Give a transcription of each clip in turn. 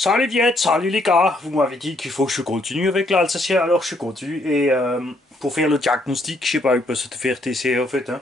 Salut Viette, salut les gars, vous m'avez dit qu'il faut que je continue avec l'Alsacien, alors je continue. Et euh, pour faire le diagnostic, je sais pas, il peut se faire tester en fait. Hein.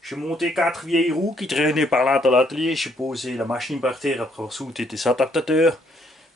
J'ai monté quatre vieilles roues qui traînaient par là dans l'atelier, j'ai posé la machine par terre après avoir sauté des adaptateurs.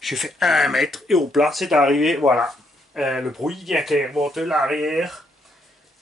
J'ai fait un mètre et au plat c'est arrivé, voilà. Euh, le bruit vient clairement de l'arrière.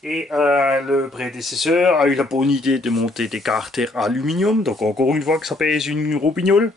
Et euh, le prédécesseur a eu la bonne idée de monter des carters aluminium, donc encore une fois que ça pèse une robignole.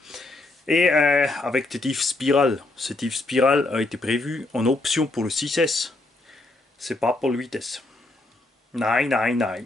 Et euh, avec des diffs spirales. Ce diff spirale a été prévu en option pour le 6S. C'est pas pour le 8S. Non, non, non.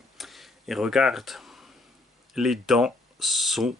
Et regarde, les dents sont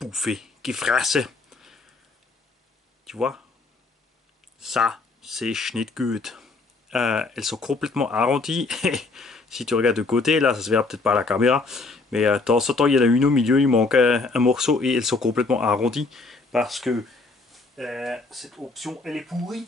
bouffées, qui frassent. Tu vois? Ça, c'est Schnittgut. Euh, elles sont complètement arrondies. si tu regardes de côté, là, ça se verra peut-être pas à la caméra. Mais euh, de temps en temps, il y en a une au milieu, il manque un, morceau et elles sont complètement arrondies. Parce que euh, cette option, elle est pourrie.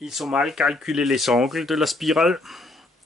Ils sont mal calculés les angles de la spirale.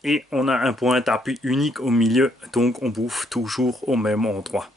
Et on a un point d'appui unique au milieu. Donc on bouffe toujours au même endroit.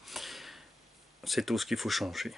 C'est tout ce qu'il faut changer.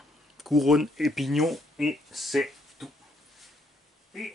Couronne et pignon et c'est et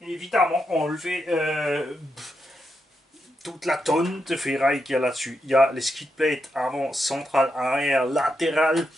évidemment enlever euh, toute la tonne de ferraille qu'il y a là-dessus. Il y a les skid plates avant, centrale, arrière, latérale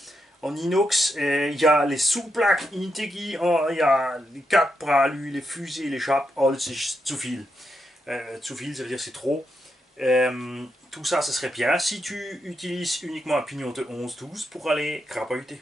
en inox. il y a les sous-plaques Integi, il y a les quatre bras, les fusées, les chapes. Oh, c'est. Euh, ça c'est trop. Euh, tout ça, ce serait bien si tu utilises uniquement un pignon de 11-12 pour aller crapahuter.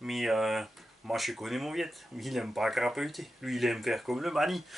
Mais euh, moi, je connais mon viette. Il n'aime pas crapahuter. Lui, il aime faire comme le mani.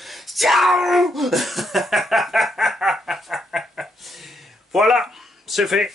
voilà, c'est fait.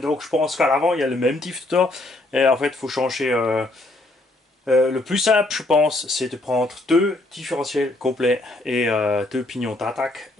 Donc, je pense qu'à l'avant, il y a le même tifter. Et en fait, il faut changer... Euh, euh, le plus simple, je pense, c'est de prendre deux différentiels complets et euh, deux pignons d'attaque.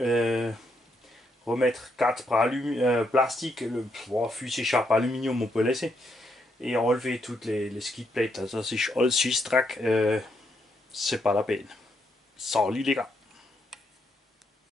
remettre quatre bras plastique, le fusil chape aluminium, on peut laisser et enlever toutes les, skid plates, das ist alles Schießtrack, äh, c'est pas la peine. Salut les gars